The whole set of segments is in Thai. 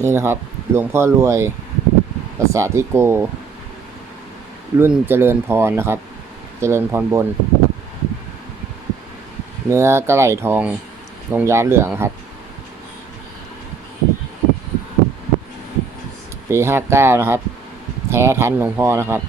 นี่นะครับ หลวงพ่อรวยภาษาทิโก รุ่นเจริญพรนะครับ เจริญพรบน เนื้อกระไหลทองลงย้ามเหลืองครับ ปีห้าเก้านะครับ แท้ทันหลวงพ่อนะครับ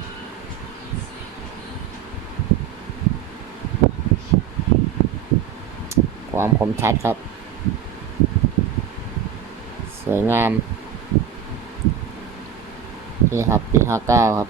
ความคมชัดครับ สวยงาม นี่ครับ ปีห้าเก้าครับ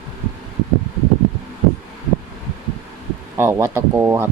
ออกวัตโกครับ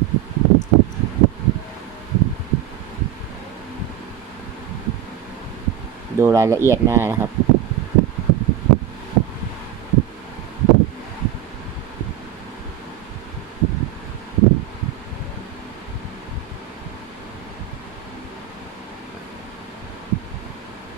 ดูรายละเอียดหน้านะครับ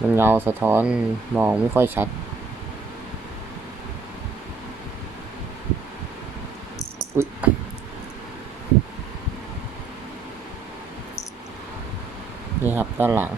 มันเงาสะท้อนมองไม่ค่อยชัด อุ๊ยนี่ครับด้านหลัง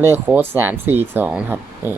เลขโค้ดสามสี่สองครับ นี่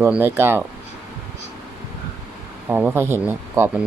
รวมได้เก้ามองไม่ค่อยเห็นนะกรอบมัน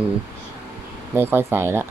ไม่ค่อยใสละ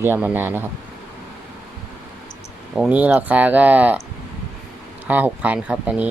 เรียกมานานนะครับ องนี้ราคาก็ห้าหกพันครับตอนนี้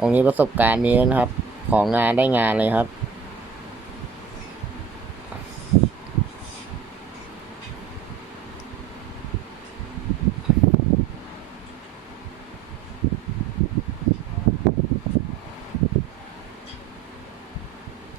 องนี้ประสบการณ์มีนะครับ ของงานได้งานเลยครับ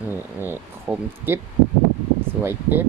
นี่นี่คมกิ๊บสวยกิ๊บ